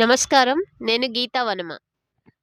నమస్కారం. నేను గీతా వనమ.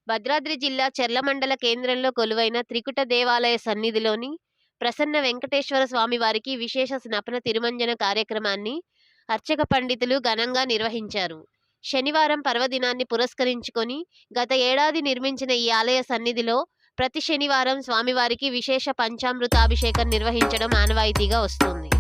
భద్రాద్రి జిల్లా చెర్ల మండల కేంద్రంలో కొలువైన త్రికుట దేవాలయ సన్నిధిలోని ప్రసన్న వెంకటేశ్వర స్వామి వారికి విశేష స్నపన తిరుమంజన కార్యక్రమాన్ని అర్చక పండితులు ఘనంగా నిర్వహించారు. శనివారం పర్వదినాన్ని పురస్కరించుకొని గత ఏడాది నిర్మించిన ఈ ఆలయ సన్నిధిలో ప్రతి శనివారం స్వామివారికి విశేష పంచామృతాభిషేకం నిర్వహించడం ఆనవాయితీగా వస్తుంది.